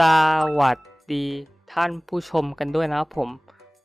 สวัสดีท่านผู้ชมกันด้วยนะครับผม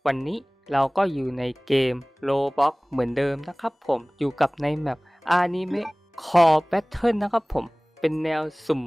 วันนี้เราก็อยู่ในเกม Roblox เหมือนเดิมนะครับผมอยู่กับในแมป Anime Core Battle นะครับผม เป็นแนวสุ่ม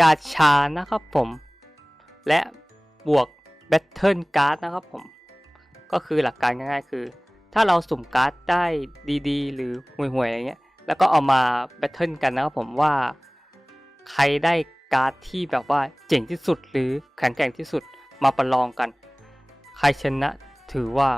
กาชานะครับผม และบวก Battle Card นะครับผม ก็คือหลักการง่ายๆ คือ ถ้าเราสุ่มการ์ดได้ดีๆ หรือห่วยๆอะไรเงี้ยแล้วก็เอามาแบทเทิลกันนะครับผมว่าใครได้ การ์ดที่แบบว่าเจ๋งที่สุดหรือแข็งแกร่งที่สุดมาประลองกัน ใครชนะถือว่า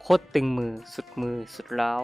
โคตรตึงมือสุดมือสุดแล้ว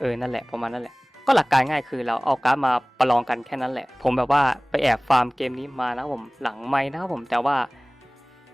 เออนั่นแหละประมาณนั่นแหละ ก็หลักการง่ายคือเราเอาการ์ดมาประลองกันแค่นั้นแหละ ผมแบบว่าไปแอบฟาร์มเกมนี้มานะผมหลังไม้นะผมแต่ว่า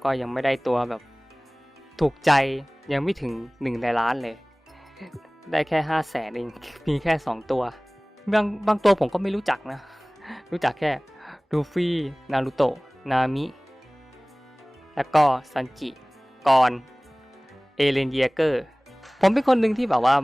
ก็ยังไม่ได้ตัวแบบถูกใจยังไม่ถึงหนึ่งในล้านเลย ได้แค่ห้าแสนเองมีแค่สองตัวบางบางตัวผมก็ไม่รู้จักนะ รู้จักแค่ ลูฟี่ นารูโตะ นามิ แล้วก็ซันจิ กอน เอเลนเยเกอร์ ผมเป็นคนหนึ่งที่แบบว่า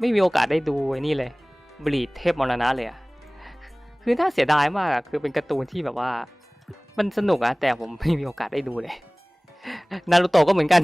ไม่มีโอกาสได้ดูไอ้นี่เลย บลีดเทพมรณะเลยอะคือน่าเสียดายมากอะคือเป็นการ์ตูนที่แบบว่า มันสนุกอะแต่ผมไม่มีโอกาสได้ดูเลย นารูโตะก็เหมือนกัน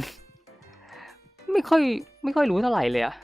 ไม่ค่อยไม่ค่อยรู้เท่าไหร่เลยอะ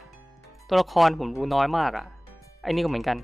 ตัวละครผมรู้น้อยมากอะไอ้นี่ก็เหมือนกัน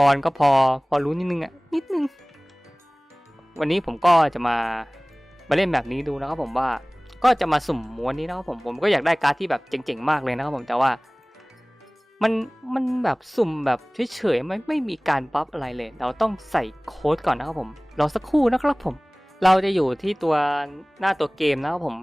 ก่อนก็พอพอรู้นิดนึงอะนิดนึง วันนี้ผมก็จะมามาเล่นแบบนี้ดูนะครับผมว่าก็จะมาสุ่มม้วนนี้นะครับผมผมก็อยากได้การ์ดที่แบบเจ๋งๆมากเลยนะครับผมแต่ว่า มันมันแบบสุ่มแบบเฉยๆไม่ไม่มีการบัฟอะไรเลย เราต้องใส่โค้ดก่อนนะครับผมรอสักครู่นะครับผม เราจะอยู่ที่ตัวหน้าตัวเกมนะครับผม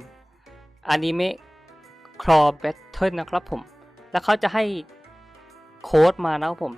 อนิเมะครอแบทเทิลนะครับผม แล้วเขาจะให้โค้ดมานะครับผม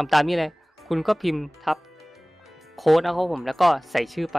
ทำตามนี้เลย คุณก็พิมพ์ทับโค้ดนะครับผม แล้วก็ใส่ชื่อไป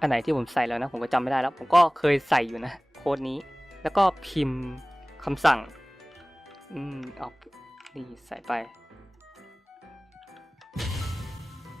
อันไหนที่ผมใส่แล้วนะ ผมก็จำไม่ได้แล้ว ผมก็เคยใส่อยู่นะโค้ดนี้ แล้วก็พิมพ์คำสั่ง อืมเอานี่ใส่ไป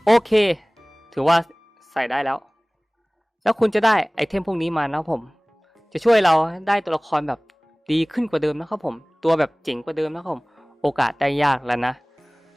โอเค ถือว่าใส่ได้แล้ว แล้วคุณจะได้ไอเทมพวกนี้มานะครับผม จะช่วยเราได้ตัวละครแบบดีขึ้นกว่าเดิมนะครับผม ตัวแบบเจ๋งกว่าเดิมนะครับผม โอกาสได้ยากแล้วนะ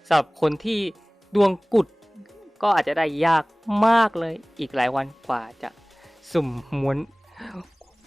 สำหรับคนที่ดวงกุดก็อาจจะได้ยากมากเลยอีกหลายวันกว่าจะสุ่มม้วน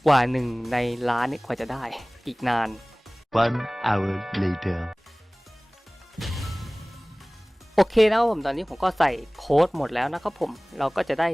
กว่าหนึ่งในล้านนี่กว่าจะได้อีกนาน One hour later. โอเคนะครับผมตอนนี้ผมก็ใส่โค้ดหมดแล้วนะครับผมเราก็จะได้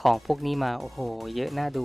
ของพวกนี้มาโอ้โห เยอะน่าดู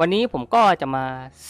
วันนี้ผมก็จะมา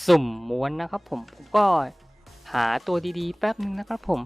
สุ่มม้วนนะครับผมผมก็หาตัวดีๆ แป๊บนึงนะครับผม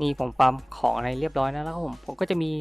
นี่ผมฟาร์มของอะไรเรียบร้อยแล้วนะครับผมผมก็จะมี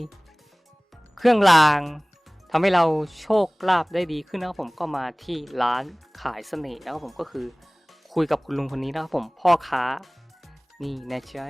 เครื่องรางทำให้เราโชคลาภได้ดีขึ้นนะครับผมก็มาที่ร้านขายเสน่ห์นะครับผมก็คือคุยกับคุณลุงคนนี้นะครับผมพ่อค้า นี่แน่ใช่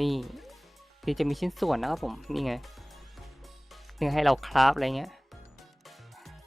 นี่ที่จะมีชิ้นส่วนนะครับผมนี่ไงนี่ให้เราคราฟอะไรเงี้ย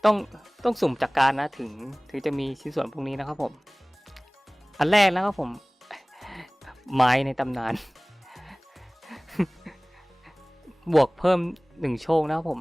ต้องต้องสุ่มจากการนะถึงถึงจะมีชิ้นส่วนพวกนี้นะครับผม อันแรกนะครับผม ไม้ในตำนาน บวกเพิ่มหนึ่งโชคนะครับผม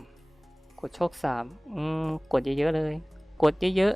กดโชคสามอืมกดเยอะๆเลย กดเยอะ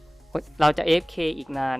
ๆเราจะ FK อีกนาน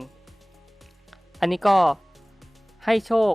อันนี้ก็ให้โชค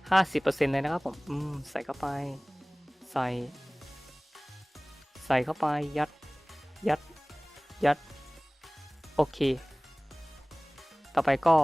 50%เลยนะครับผม อืม ใส่เข้าไป ใส่ ใส่เข้าไป ยัด ยัด ยัด โอเค ต่อไปก็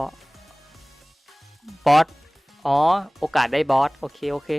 บอส อ๋อ โอกาสได้บอส โอเค โอเค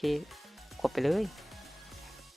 เคกดไปเลย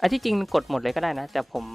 อันที่จริงกดหมดเลยก็ได้นะ แต่ผม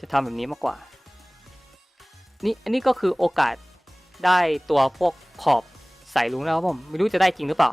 จะทำแบบนี้มากกว่า นี่อันนี้ก็คือโอกาสได้ตัวพวกขอบใส่ลุงแล้วครับผมไม่รู้จะได้จริงหรือเปล่า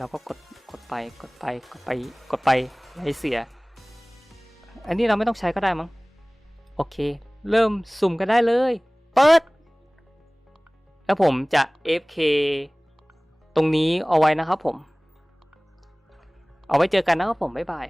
เราก็กดกดไปกดไปกดไปกดไปอย่าให้เสีย อันนี้เราไม่ต้องใช้ก็ได้มั้งโอเค เริ่มสุ่มกันได้เลย เปิด แล้วผมจะ FK ตรงนี้เอาไว้นะครับผม เอาไว้เจอกันนะครับผมบ๊ายบาย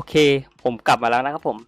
โอเค ผมกลับมาแล้วนะครับผม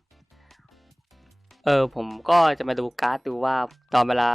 เออผมก็จะมาดูการ์ดดูว่าตอนเวลา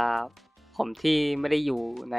ผมที่ไม่ได้อยู่ใน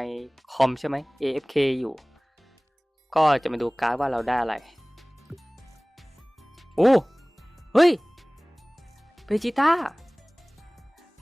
คอมใช่ไหม AFK อยู่ ก็จะมาดูการ์ดว่าเราได้อะไร โอ้ เฮ้ยเบจิต้า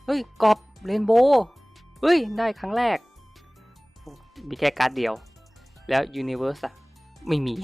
เฮ้ยกอบเรนโบว์เฮ้ย ได้ครั้งแรก มีแค่การ์ดเดียว แล้ว Universe อะไม่มี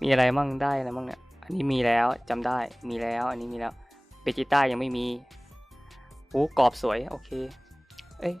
มีอะไรมั่งได้อะไรมั่งเนี่ย อันนี้มีแล้วจำได้มีแล้วอันนี้มีแล้วเบจิต้ายังไม่มีโอ้กรอบสวย โอเค เอ้ย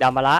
ดามาระ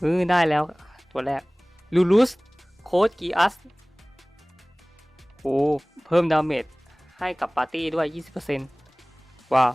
เออได้แล้ว ตัวแรกลูลูสโค้ดกีอัสโอ้เพิ่มดาเมจให้กับปาร์ตี้ด้วย 20%ว้าว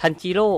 ทันจิโร่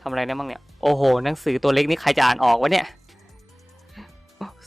ทำอะไรได้บ้างเนี่ย โอ้โห หนังสือตัวเล็กนี่ใครจะอ่านออกวะเนี่ย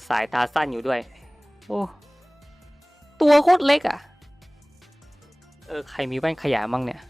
สายตาสั้นอยู่ด้วย โอ้ตัวโคตรเล็กอะ่ะ เออ ใครมีแว่นขยายมั่งเนี่ย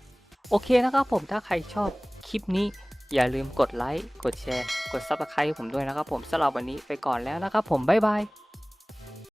โอเคนะครับผมถ้าใครชอบคลิปนี้ อย่าลืมกดไลค์ กดแชร์ กดซับสไครต์ผมด้วยนะครับผมสำหรับวันนี้ไปก่อนแล้วนะครับผม บ๊ายบาย